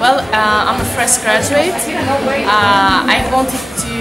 Well, uh, I'm a fresh graduate. Uh, I wanted to,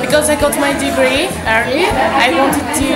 because I got my degree early, I wanted to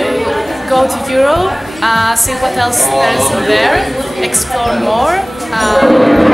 go to Europe, uh, see what else there is in there, explore more, uh,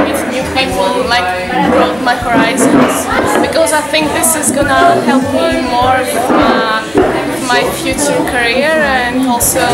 meet new people, like broaden my horizons. Because I think this is gonna help me more with my future career and also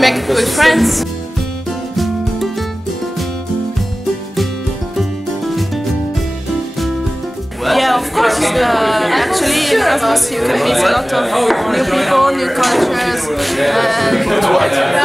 make good friends. Uh, actually, in Erasmus you can meet a lot of new people, new cultures, and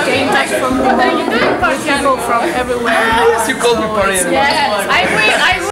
get in touch from people from everywhere. Yes, you called me party. Yes, I will, I will.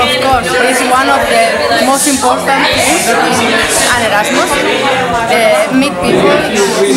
Of course, it's one of the most important things in an Erasmus. Uh, meet people,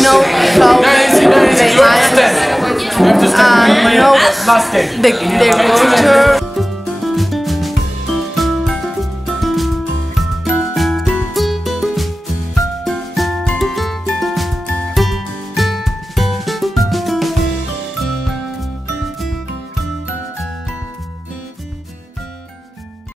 know how and uh, know the, their culture.